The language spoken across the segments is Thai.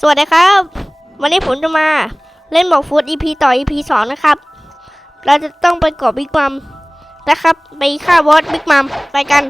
สวัสดีครับ วันนี้ผมจะมาเล่นบอกฟูด EP ต่อ EP สองนะครับ เราจะต้องไปเกาะบิ๊กมัมนะครับ ไปฆ่าบอสบิ๊กมัมไปกัน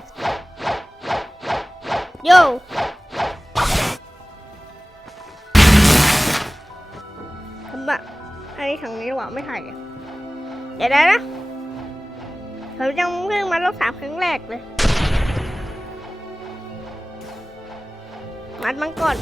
โย่ผมอะอันนี้ถังนี้หว่าไม่ถ่ายอะเดี๋ยวนะนะผมยังเพิ่งมาลบสามครั้งแรกเลยมัดมันก่อน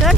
เกิน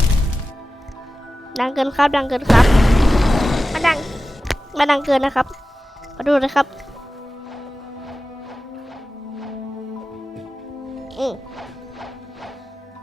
ดังเกินครับ ดังเกินครับ มาดัง มาดังเกินนะครับ มาดูนะครับ อืม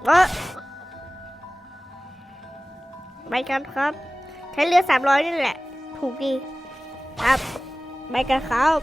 เออไปกันครับ ใช้เรือสามร้อยนี่แหละ ถูกดีครับไปกันครับ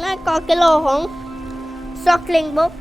หน้ากอกิโลของซอกเลิงบุ๊ก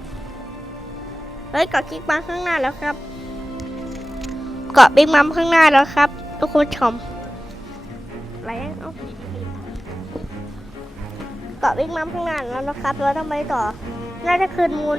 เฮ้ยกาะคิกมาข้างหน้าแล้วครับ เกาะบิ๊กมัมข้างหน้าแล้วครับ ทุกคนชมไรเอาเกาะบิ๊กมัมข้างหน้าแล้วนะครับ เราต้องไปต่อ น่าจะคืนมูล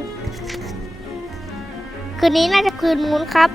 คืนนี้น่าจะคืนมูลครับ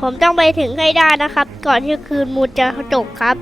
ผมต้องไปถึงให้ได้นะครับ ก่อนที่คืนมูลจะจบครับ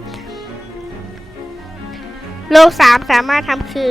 โลกสามสามารถทำคือ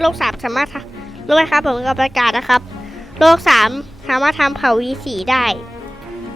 โลกสามสามารถทำรู้ไหมครับผมกับประกาศนะครับ โลกสามสามารถทำเผ่าวีสีได้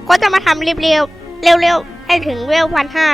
ก็จะมาทำเร็วๆเร็วๆให้ถึงเวลพันห้า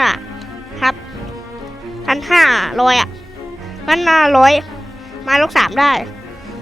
ครับพันห้าร้อยอะพันห้าร้อยมาโลกสามได้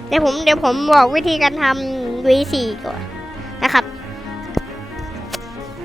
เดี๋ยวผมเดี๋ยวผมบอกวิธีการทำวีสีก่อนนะครับ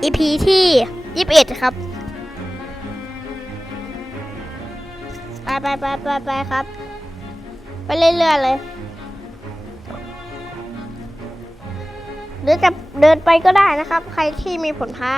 EP ที่ยี่สิบเอ็ดครับไปไปไปไปไปครับ ไปเรื่อยๆเลย หรือจะเดินไปก็ได้นะครับ ใครที่มีผลพา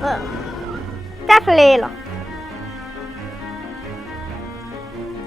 เออจ้าทะเลเหรอ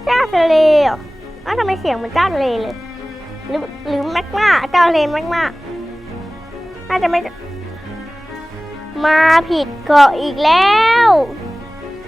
เจ้าทะเลเหรออ้าวทำไมเสียงเหมือนเจ้าทะเลเลย หรือหรือแมกมาเจ้าทะเลแมกมาน่าจะไม่ มาผิดเกาะอีกแล้ว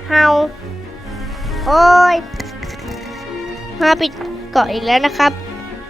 เฮาโอ้ยมาผิดเกาะอีกแล้วนะครับ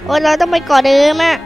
โอ้ยเราต้องไปเกาะเดิมอะ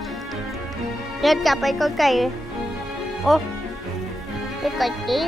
เดินกลับไปเกาะไก่โอ้ไปไก่จี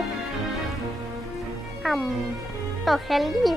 อ่ำต่อแคนดี้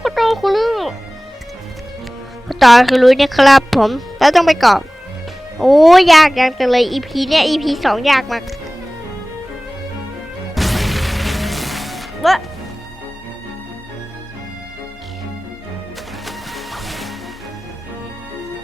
ก็ต่อคุณลูกก็ต่อคือรู้เนี่ยครับ ผมเราต้องไปเกาะโอ้ยยากจังแต่เลย EP เนี่ย EP สองยากมากเว้ย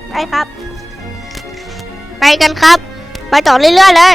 ไปครับ ไปกันครับ ไปต่อเรื่อยๆเลย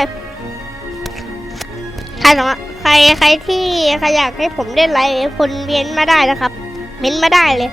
ใครสองใครใครที่ใครอยากให้ผมเล่นอะไรคนเม้นมาได้นะครับ เม้นมาได้เลย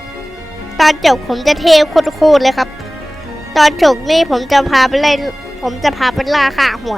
ตอนจบผมจะเทโคตรเลยครับ ตอนจบนี่ผมจะพาไปเล่นผมจะพาไปล่าข่าหัว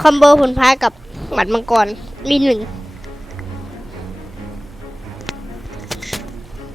คอมโบผลพายกับหมัดมังกรมีหนึ่ง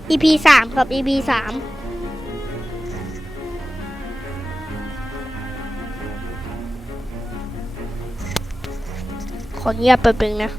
EP สามครับ EP สาม ขอเงียบไปเป็นงนะ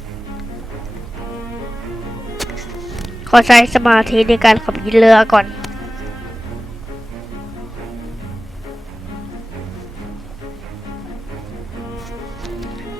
ขอใช้สมาธิในการขับเรือก่อน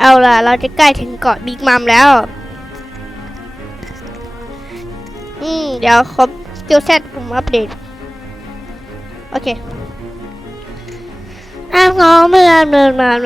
เอาล่ะ เราจะใกล้ถึงเกาะบิ๊กมัมแล้ว อืม เดี๋ยวครบสกิลเซตผมอัปเดต โอเคอ้าวงอเมื่อเดินมาเ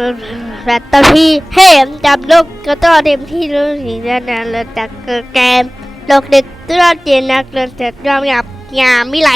ดินรัตพี่เฮ้มจับลูกก็ต่อเต็มที่รู้สีนานเลยจากเกมโลกเด็กตื้อเจนนักเดินเสร็จยอมหยับงามมิไล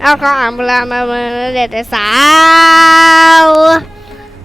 เอาเขาอ่านเวลามาเมื่อเด็ดแต่สาว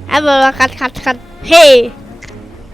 เอาเวลาคัดคัดคัดเฮ้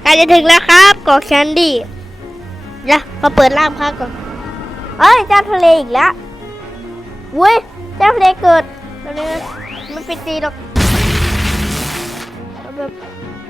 ใกล้จะถึงแล้วครับกาะแคนดี้เดี๋ยวมาเปิดล่ามข้าก่อนเอ้ยเจ้าทะเลอีกแล้วเว้ยเจ้าทะเลเกิดตอนนี้ไม่ไปตีหรอก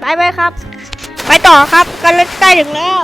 ไปไปครับ ไปต่อครับกันใกล้ถึงแล้ว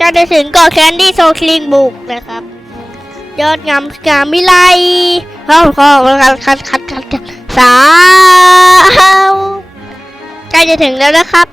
จะได้ถึงเกาะแคนดี้โซคลิงบุกนะครับ ยอดงามงามมิไลเข้าเข้าคัดคัดคัดคัดคัดสาวใกล้จะถึงแล้วนะครับ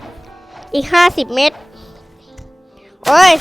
อีกห้าสิบเมตร โอ้ย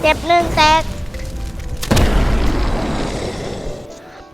เจ็บหนึ่งแตก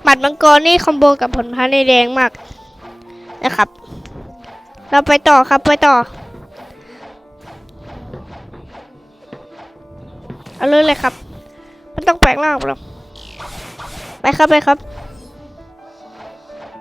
บัตรมังกรนี่คอมโบกับผลพันธุ์ในแดงมาก นะครับ เราไปต่อครับไปต่อ เอาเลยเลยครับมันต้องแปลงร่างเราไปครับไปครับ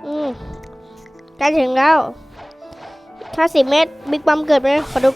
อืมใกล้ถึงแล้วถ้าสิบเมตร บิ๊กบัมเกิดไหมขอดู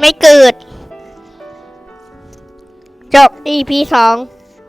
ไม่เกิด จบ EP สอง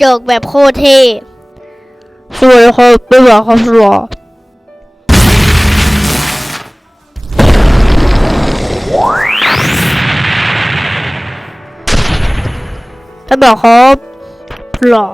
จบแบบโคตรเท่สวยครับไม่บอกเขาสวยถ้าบอกเขาหล่อ